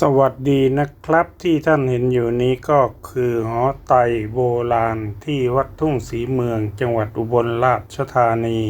สวัสดีนะครับที่ท่านเห็นอยู่นี้ก็คือหอไตโบราณที่วัดทุ่งศรีเมืองจังหวัดอุบลราชธานี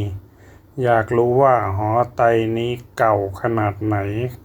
อยากรู้ว่าหอไตนี้เก่าขนาดไหน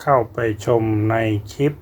เข้าไปชมในคลิป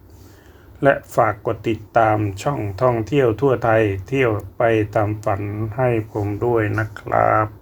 และฝากกดติดตามช่องท่องเที่ยวทั่วไทยเที่ยวไปตามฝันให้ผมด้วยนะครับ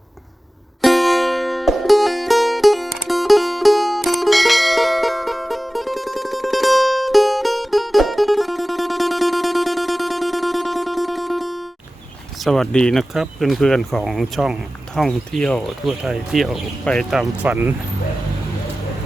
สวัสดีนะครับ เพื่อนๆของช่องท่องเที่ยวทั่วไทยเที่ยวไปตามฝัน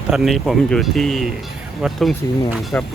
ตอนนี้ผมอยู่ที่วัดทุ่งศรีเมืองครับ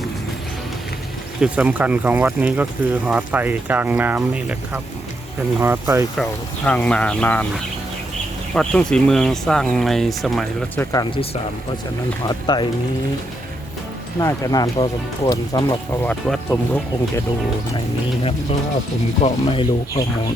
จุดสำคัญของวัดนี้ก็คือหอไตกลางน้ำนี่แหละครับ เป็นหอไตเก่าสร้างมานาน วัดทุ่งศรีเมืองสร้างในสมัยรัชกาลที่สามเพราะฉะนั้นหอไตนี้ น่าจะนานพอสมควรสำหรับประวัติวัดผมก็คงจะดูในนี้นะเพราะว่าผมก็ไม่รู้ข้อมูล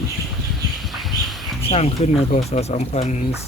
สร้างขึ้นในพศ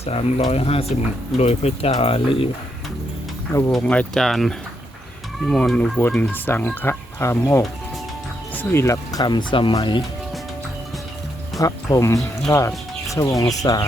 2350 โดยพระเจ้าอาลีระวงศ์อาจารย์วิมลอุบลสังฆพาโมกสุยหลักคำสมัย พระพรมราชวงศา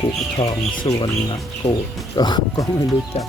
กุทองส่วนนะกุก็ก็ไม่รู้จัก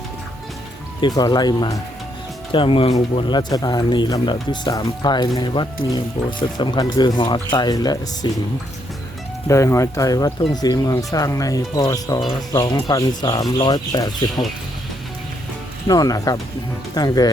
ที่เขาไล่มา เจ้าเมืองอุบลราชธานีลำดับที่สามภายในวัดมีโบสถ์สำคัญคือหอไตและสิงห์โดยหอไตวัดทุ่งศรีเมืองสร้างในพศ 2386โน่นนะครับ ตั้งแต่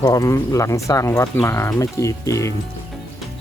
พร้อมๆหลังสร้างวัดมาไม่กี่ปีเอง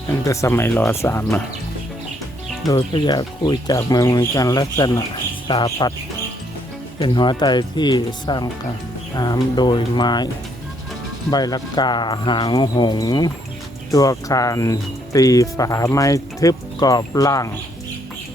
ตั้งแต่สมัยรอสามนะโดยพระยาคุยจากเมืองเมืองจันทร์ลักษณะสาพัดเป็นหัวไตที่สร้างกันน้ำโดยไม้ ใบละกาหางหง ตัวคานตีฝาไม้ทึบกรอบล่าง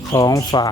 ของฝา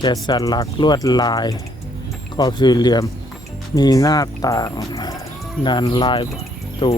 แกะสลักลวดลายขอบสี่เหลี่ยมมีหน้าต่างด้านลายตู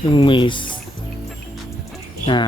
ซึ่งมีอ่า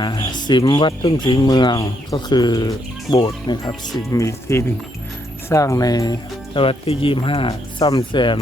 สิมวัดทุ่งสีเมืองก็คือโบสถ์นะครับสิมมีพิมพ์สร้างในศตวรรษที่ 25 ซ่อมแซม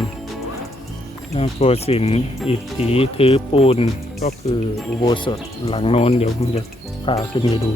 โกสินทร์อิฐถีถือปูนก็คืออุโบสถหลังโน้นเดี๋ยวผมจะพาขึ้นไปดู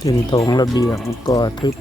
เป็นโถงระเบียงก่อทึบ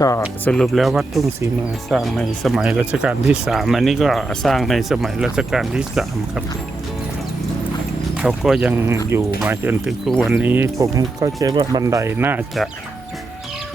ก็สรุปแล้ววัดทุ่งศรีเมืองสร้างในสมัยรัชกาลที่สามอันนี้ก็สร้างในสมัยรัชกาลที่สามครับเขาก็ยังอยู่มาจนถึงทุกวันนี้ ผมก็ใจว่าบันไดน่าจะ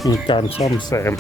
มีการซ่อมแซม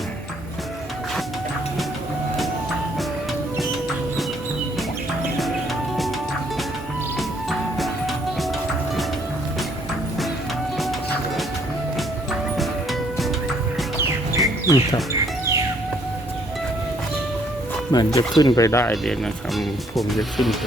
นี่ครับเหมือนจะขึ้นไปได้เลยนะครับ ผมจะขึ้นไป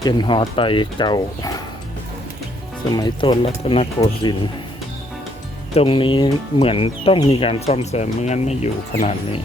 เป็นหอไตเก่า สมัยต้นรัตนโกสินทร์ตรงนี้เหมือนต้องมีการซ่อมแซมไม่งั้นไม่อยู่ขนาดนี้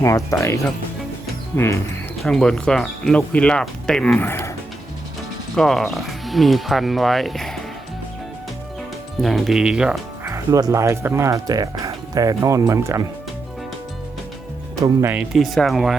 หอไตครับ อืม ข้างบนก็นกพิราบเต็ม ก็มีพันไว้ อย่างดีก็ ลวดลายก็น่าจะแต่โน่นเหมือนกัน ตรงไหนที่สร้างไว้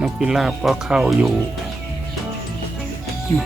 นกพิราบก็เข้าอยู่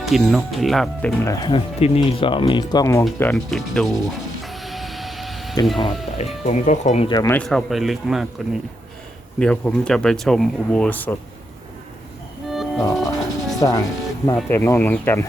กินนกพิราบเต็มเลยที่นี่ก็มีกล้องวงจรปิดดู เป็นหอไตผมก็คงจะไม่เข้าไปลึกมากกว่านี้ เดี๋ยวผมจะไปชมอุโบสถก็สร้างมาแต่โน่นเหมือนกัน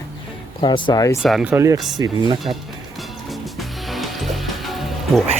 ภาษาอีสานเขาเรียกสิมนะครับ โอ้ย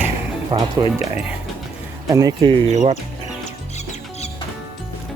ฟ้าตัวใหญ่ อันนี้คือวัด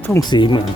ทุ่งสีเมือง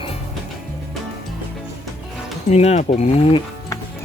ไมีหน้าผม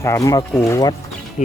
ถามมากูวัด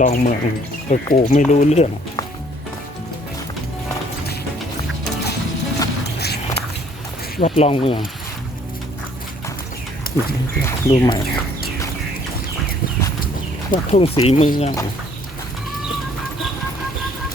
ลองเมืองแต่กูไม่รู้เรื่องวัดลองเมืองดูใหม่วัดทุ่งสีเมือง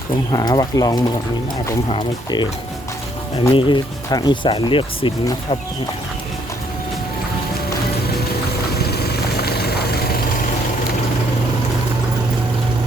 ผมหาวัดลองเมืองนี้นะผมหาไม่เจอ อันนี้ทางอีสานเรียกสินนะครับ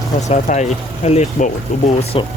ภาษาไทยก็เรียกโบสถ์อุโบสถ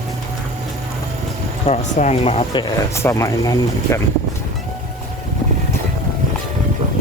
ก็สร้างมาแต่สมัยนั้นเหมือนกัน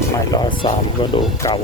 สมัยยรอสามก็ดูเก่า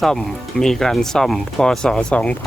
ซ่อมมีการซ่อมพศ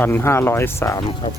2503 ครับ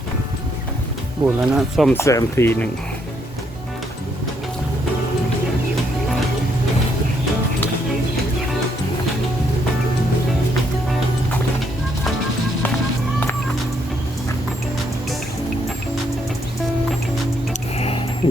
บูรณะซ่อมแซมทีหนึ่ง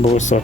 บูสด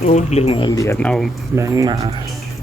โอ้ลืมเอาเหรียญเอาแบงค์มา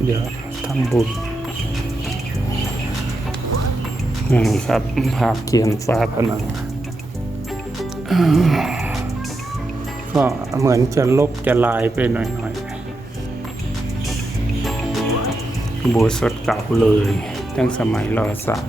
เดี๋ยว ทำบุญนี่ครับภาพเขียนฟ้าผนัง ก็เหมือนจะลบจะลายไปหน่อยๆบูสดเก่าเลย ตั้งสมัยรอสาม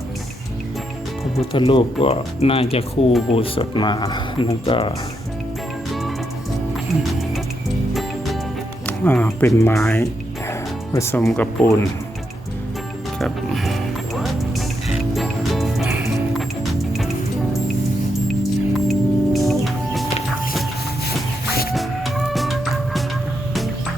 พระพุทธรูปก็น่าจะคู่บูสดมา แล้วก็เป็นไม้ ผสมกับปูนครับ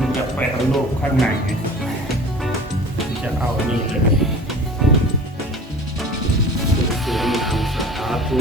รูปเดี๋ยวผมจะแปะรูปข้างในจะเอานี่เลยสวยงามสาธุ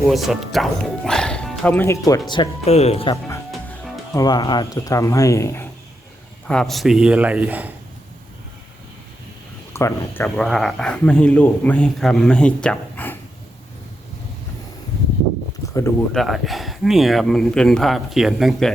บัวสดเก่า เขาไม่ให้กดชัตเตอร์ครับ เพราะว่าอาจจะทำให้ภาพสีอะไรก่อนกับว่าไม่ให้ลูกไม่ให้คำไม่ให้จับ ก็ดูได้นี่ครับมันเป็นภาพเขียนตั้งแต่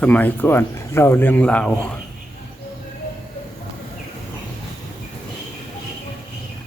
สมัยก่อนเล่าเรื่องราว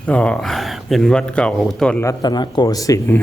ก็เป็นวัดเก่าต้นรัตนโกสินทร์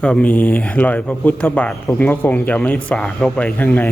ก็มีรอยพระพุทธบาท ผมก็คงจะไม่ฝ่าเข้าไปข้างใน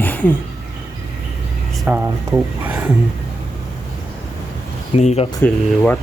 สาธุนี่ก็คือวัด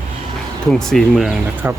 ทุ่งสีเมืองนะครับ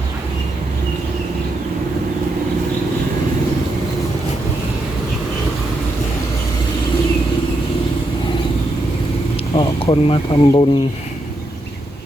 ก็ คนมาทำบุญ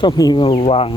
ก็มีมาวาง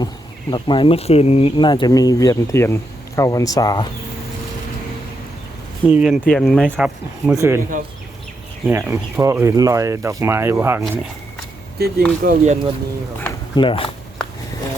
ดอกไม้เมื่อคืนน่าจะมีเวียนเทียนเข้าพรรษา มีเวียนเทียนไหมครับ เมื่อคืน ครับเนี่ยเพราะอื่นลอยดอกไม้วางนี่ที่จริงก็เวียนวันนี้ครับเหรอแต่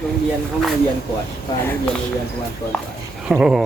โรงเรียนเขาไม่เวียนก่อนพานักเรียนมาเวียนประมาณตอนบ่ายโอ้โห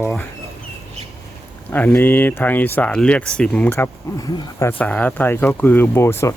อันนี้ทางอีสานเรียกสิมครับ ภาษาไทยก็คือโบสถ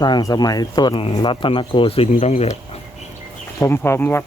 สร้างสมัยต้นรัตนโกสินทร์ต้องเกิดพร้อมๆวัด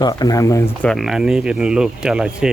ก็นานมาก่อนอันนี้เป็นรูปจระเข้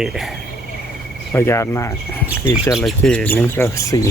พญานาคที่จระเข้นี่ก็สิง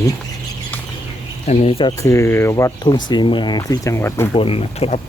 อันนี้ก็คือวัดทุ่งสีเมืองที่จังหวัดอุบลนะครับ